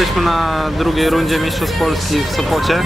jesteśmy na drugiej rundzie Mistrzostw Polski w Sopocie.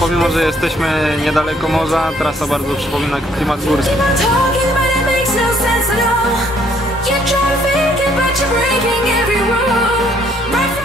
Pomimo, że jesteśmy niedaleko morza, trasa bardzo przypomina klimat górski.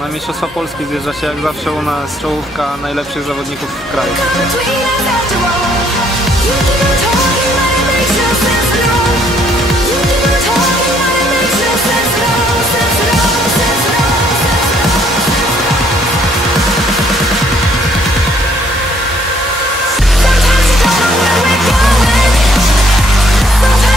Na Mistrzostwa Polski zjeżdża się jak zawsze u nas czołówka najlepszych zawodników w kraju.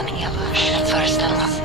Förresten, first Föreställ.